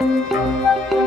Música